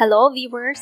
Hello viewers!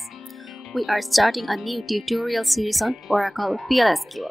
We are starting a new tutorial series on Oracle PLSQL.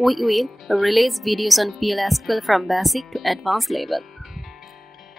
We will release videos on PLSQL from basic to advanced level.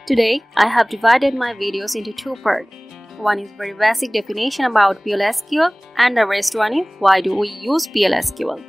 Today, I have divided my videos into two parts. One is very basic definition about PLSQL and the rest one is why do we use PLSQL.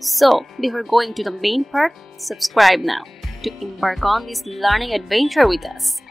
So, before going to the main part, subscribe now to embark on this learning adventure with us.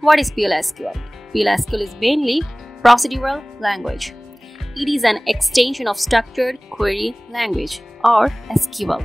What is PLSQL? PLSQL is mainly procedural language. It is an extension of structured query language or SQL.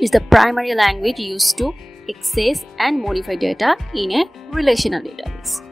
It's the primary language used to access and modify data in a relational database.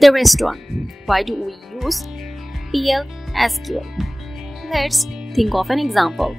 The rest one. Why do we use PLSQL? Let's think of an example.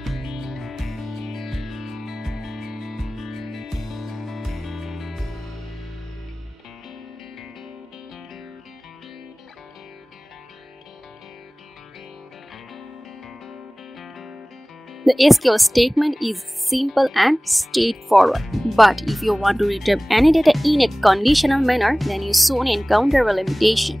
The SQL statement is simple and straightforward. But if you want to retrieve any data in a conditional manner, then you soon encounter a limitation.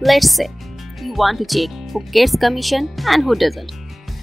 Let's say you want to check who gets commission and who doesn't.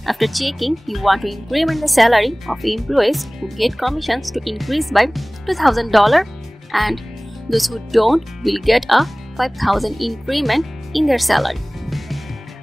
After checking, you want to increment the salary of employees who get commissions to increase by $2,000 and those who don't will get a 5000 increment in their salary.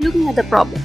Looking at the problem,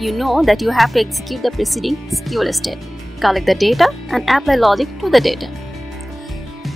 you know that you have to execute the preceding SQL statement, collect the data, and apply logic to the data.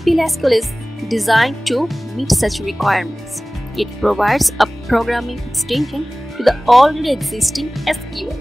PLSQL is designed to meet such requirements. It provides a programming extension to the already existing SQL.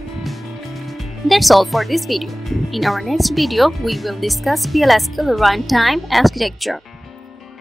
That's all for this video. In our next video, we will discuss PLSQL runtime architecture.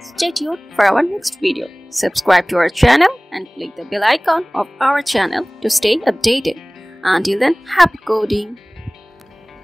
Stay tuned for our next video. Subscribe to our channel and click the bell icon of our channel to stay updated. Uh, until then, happy coding!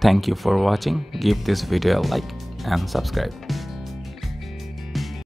Thank you for watching. Give this video a like and subscribe.